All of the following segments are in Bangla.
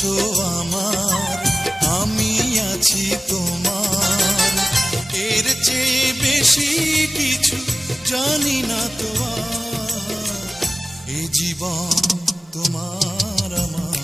আছো আমার, আমি আছি তোমার। এর চেয়ে বেশি কিছু জানি না তো এ জীবন তোমার আমার।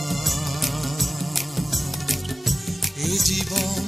এ জীবন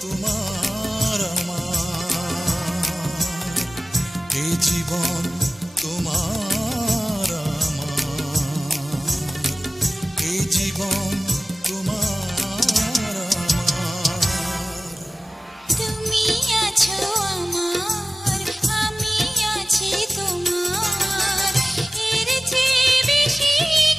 তোমার আমার। এ জীবন তোমার আমার। এ জীবন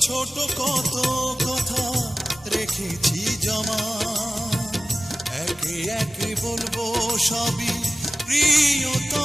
ছোট কত কথা রেখেছি জমা। একে একে বলব সবই প্রিয়তম।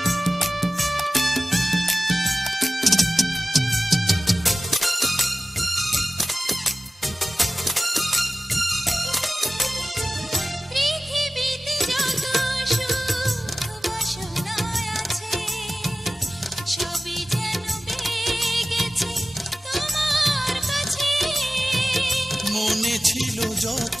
যত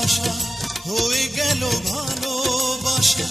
আশা হয়ে গেল ভালোবাসা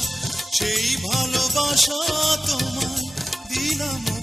সেই ভালোবাসা তোমায় দিলাম